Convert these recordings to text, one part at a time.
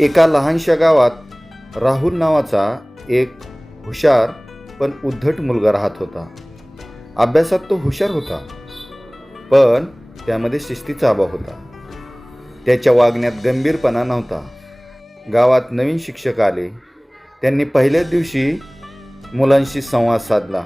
एका लहानशा गावात राहुल नावाचा एक हुशार पण उद्धट मुलगा राहत होता. अभ्यासात तो हुशार होता पण त्यामध्ये शिस्तीचा अभाव होता. त्याच्या वागण्यात गंभीरपणा नव्हता. गावात नवीन शिक्षक आले. त्यांनी पहिल्याच दिवशी मुलांशी संवाद साधला.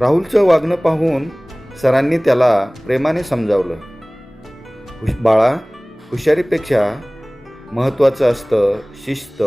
राहुलचं वागणं पाहून सरांनी त्याला प्रेमाने समजावलं. हुश बाळा हुशारीपेक्षा महत्त्वाचं असतं शिस्त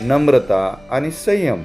नम्रता आणि संयम.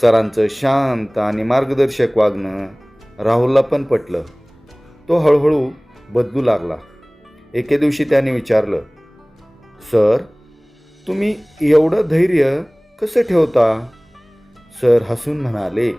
सरांचं शांत आणि मार्गदर्शक वागणं राहुलला पण पटलं. तो हळूहळू बदलू लागला. एके दिवशी त्याने विचारलं सर तुम्ही एवढं धैर्य कसं ठेवता? सर हसून म्हणाले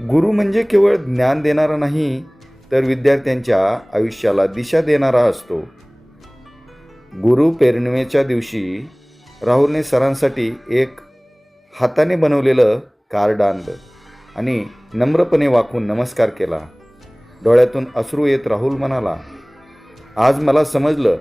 गुरु म्हणजे केवळ ज्ञान देणारा नाही तर विद्यार्थ्यांच्या आयुष्याला दिशा देणारा असतो. गुरु पौर्णिमेच्या दिवशी राहुलने सरांसाठी एक हाताने बनवलेलं कार्ड आणलं आणि नम्रपणे वाकून नमस्कार केला. डोळ्यातून अश्रू येत राहुल म्हणाला आज मला समजलं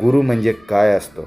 गुरु म्हणजे काय असतं.